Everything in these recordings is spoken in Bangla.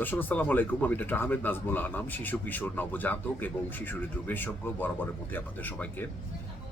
দর্শক, আসসালামু আলাইকুম। আমি ডক্টর আহমেদ নাজমুল আনাম, শিশু, কিশোর, নবজাতক এবং শিশু ঋতু বিশেষজ্ঞ বরাবরের মধ্যে আপনাদের সবাইকে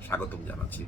স্বাগতম জানাচ্ছি।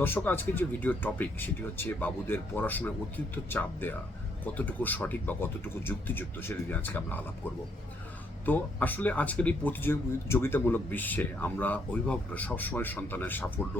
দর্শক, আজকে যে ভিডিও টপিক সেটি হচ্ছে বাবুদের পড়াশোনায় অতিরিক্ত চাপ দেয়া, কতটুকু সঠিক বা কতটুকু যুক্তিযুক্ত সেটা নিয়ে আজকে আমরা আলাপ করব। তো আসলে আজকের এই প্রতিযোগিতামূলক বিশ্বে আমরা অভিভাবকরা সবসময় সন্তানের সাফল্য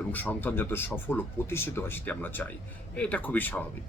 এবং সন্তান যাতে সফল ও প্রতিষ্ঠিত হয় সেটি আমরা চাই। এটা খুবই স্বাভাবিক।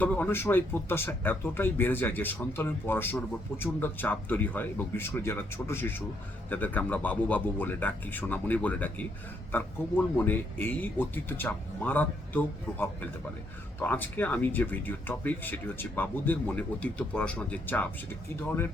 তবে অনেক সময় এই প্রত্যাশা এতটাই বেড়ে যায় যে সন্তানের পড়াশোনার উপর প্রচণ্ড চাপ তৈরি হয় এবং বিশেষ করে যারা ছোট শিশু, যাদেরকে আমরা বাবু বাবু বলে ডাকি, সোনামণি বলে ডাকি, তার কোমল মনে এই অতিরিক্ত চাপ মারাত্মক প্রভাব ফেলতে পারে। তো আজকে আমি যে ভিডিও টপিক সেটি হচ্ছে বাবুদের মনে অতিরিক্ত পড়াশোনার যে চাপ, সেটা কি ধরনের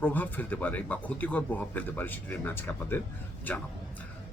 প্রভাব ফেলতে পারে বা ক্ষতিকর প্রভাব ফেলতে পারে, সেটি আমি আজকে আপনাদের জানাব।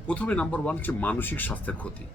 প্রথমে নাম্বার ওয়ান হচ্ছে মানসিক স্বাস্থ্যের ক্ষতি।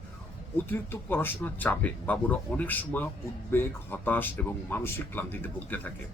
অতিরিক্ত পড়াশোনার চাপে বাবুরা অনেক সময় উদ্বেগ, হতাশ এবং মানসিক ক্লান্তিতে ভুগতে থাকে।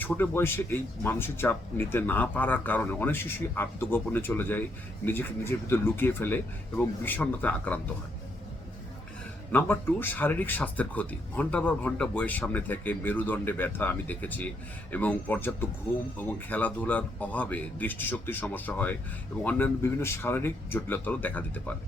ছোট বয়সে এই মানসিক চাপ নিতে না পারার কারণে অনেক শিশুই আত্মগোপনে চলে যায়, নিজেকে নিজের ভিতর লুকিয়ে ফেলে এবং বিষণ্ণতায় আক্রান্ত হয়। নাম্বার টু শারীরিক স্বাস্থ্যের ক্ষতি। ঘণ্টা পর ঘণ্টা বইয়ের সামনে থেকে মেরুদণ্ডে ব্যথা আমি দেখেছি এবং পর্যাপ্ত ঘুম এবং খেলাধুলার অভাবে দৃষ্টিশক্তির সমস্যা হয় এবং অন্যান্য বিভিন্ন শারীরিক জটিলতারও দেখা দিতে পারে।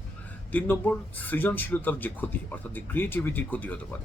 তিন নম্বর, সৃজনশীলতার যে ক্ষতি, অর্থাৎ যে ক্রিয়েটিভিটির ক্ষতি হতে পারে,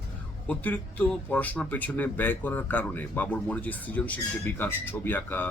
অতিরিক্ত পড়াশোনার পেছনে ব্যয় করার কারণে বাবুর মনে যে সৃজনশীল যে বিকাশ, ছবি আঁকা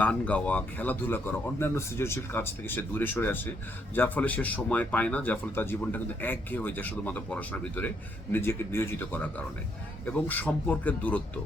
গান গাওয়া, খেলাধুলা করা, অন্যান্য সৃজনশীল কাজ থেকে সে দূরে সরে আসে, যার ফলে সে সময় পায় না, যার ফলে তার জীবনটা কিন্তু একঘেয়ে হয়ে যায় শুধুমাত্র পড়াশোনার ভিতরে নিজেকে নিয়োজিত করার কারণে। এবং সম্পর্কের দূরত্ব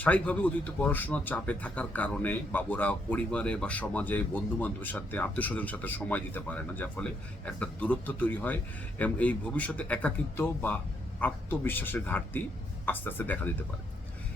স্বাভাবিকভাবে অতিরিক্ত পড়াশোনার চাপে থাকার কারণে বাবুরা পরিবারে বা সমাজে বন্ধু বান্ধবের সাথে আত্মীয় স্বজনের সাথে সময় দিতে পারে না, যার ফলে একটা দূরত্ব তৈরি হয় এবং এই ভবিষ্যতে একাকিত্ব বা আত্মবিশ্বাসের ঘাটতি আস্তে আস্তে দেখা দিতে পারে।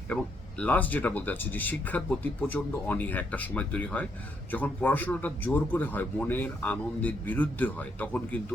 এবং লাস্ট যেটা বলতে চাচ্ছি যে শিক্ষার প্রতি প্রচণ্ড অনীহা একটা সময় তৈরি হয়। যখন পড়াশোনাটা জোর করে হয়, মনের আনন্দের বিরুদ্ধে হয়, তখন কিন্তু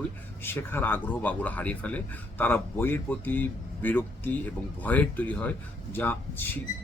শেখার আগ্রহ বাবুরা হারিয়ে ফেলে। তারা বইয়ের প্রতি বিরক্তি এবং ভয়ের তৈরি হয়, যা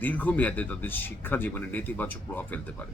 দীর্ঘমেয়াদে তাদের শিক্ষা জীবনে নেতিবাচক প্রভাব ফেলতে পারে।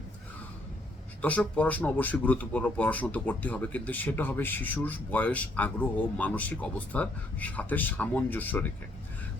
দর্শক, পড়াশোনা অবশ্যই গুরুত্বপূর্ণ, পড়াশোনা তো করতে হবে, কিন্তু সেটা হবে শিশুর বয়স, আগ্রহ মানসিক অবস্থার সাথে সামঞ্জস্য রেখে।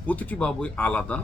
প্রতিটি বাবুই আলাদা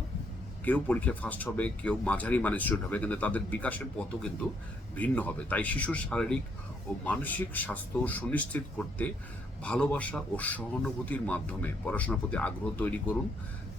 কেউ পরীক্ষায় ফার্স্ট হবে, কেউ মাঝারি মানের স্টুডেন্ট হবে, কিন্তু তাদের বিকাশের পথও কিন্তু ভিন্ন হবে। তাই শিশুর শারীরিক ও মানসিক স্বাস্থ্য সুনিশ্চিত করতে ভালোবাসা ও সহানুভূতির মাধ্যমে পড়াশোনার প্রতি আগ্রহ তৈরি করুন।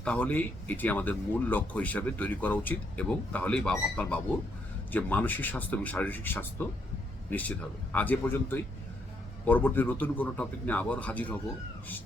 তাহলেই এটি আমাদের মূল লক্ষ্য হিসাবে তৈরি করা উচিত এবং তাহলেই আপনার বাবুর যে মানসিক স্বাস্থ্য এবং শারীরিক স্বাস্থ্য নিশ্চিত হবে। আজ এ পর্যন্তই। পরবর্তী নতুন কোনো টপিক নিয়ে আবার হাজির হব।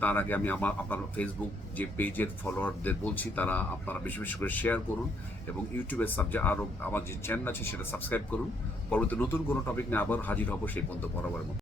তার আগে আমি আমার আপনার ফেসবুক যে পেজের ফলোয়ারদের বলছি, তারা আপনারা বেশি বেশি করে শেয়ার করুন এবং ইউটিউবের সাবজেক্ট আরও আমার যে চ্যানেল আছে, সেটা সাবস্ক্রাইব করুন। পরবর্তী নতুন কোনো টপিক নিয়ে আবার হাজির হব সেই পর্যন্ত বরাবরের মতো।